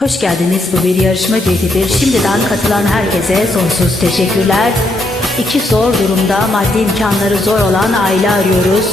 Hoş geldiniz bu bir yarışma değildir. Şimdiden katılan herkese sonsuz teşekkürler. İki zor durumda maddi imkanları zor olan aile arıyoruz.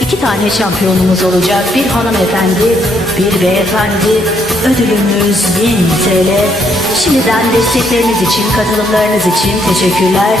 İki tane şampiyonumuz olacak. Bir hanımefendi, bir beyefendi. Ödülümüz 1000 TL. Şimdiden destekleriniz için, katılımlarınız için teşekkürler.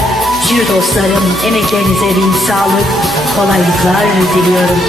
Jüri dostlarım, emeklerinize bin sağlık, kolaylıklar diliyorum.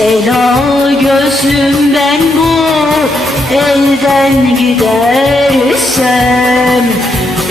Ela gözlüm ben bu elden gidersem.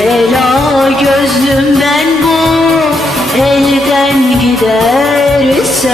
Ela gözlüm ben bu elden gidersem.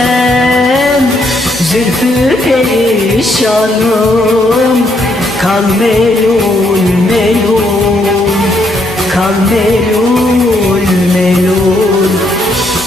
Zülfü perişanım kal melul melul Kal melul melul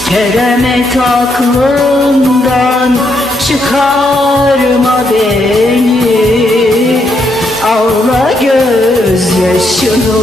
Keremet aklımdan gözyaşını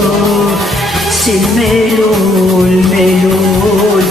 sil melul melul.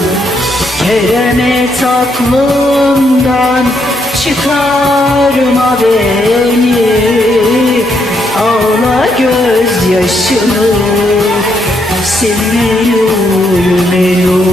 Keremet aklımdan çıkarma beni. Ağla gözyaşını sil melul melul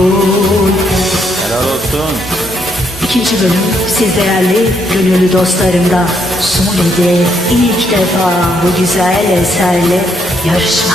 İkinci bölüm siz değerli gönüllü dostlarımda Suriye'de ilk defa bu güzel eserle yarışma.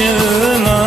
yaşına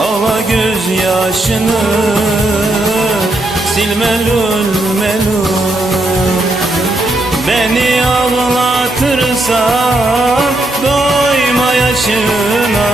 Ağla göz yaşını sil melul melul. Beni ağlatırsan doyma yaşına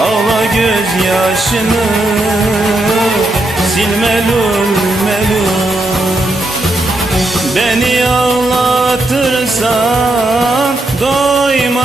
Ağla göz yaşını sil melul melul. Beni ağlatırsan doyma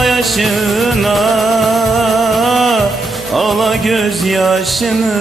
yaşına Ağla göz yaşını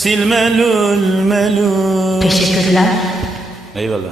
sil melul melul Teşekkürler. Eyvallah.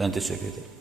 Ben teşekkür ederim.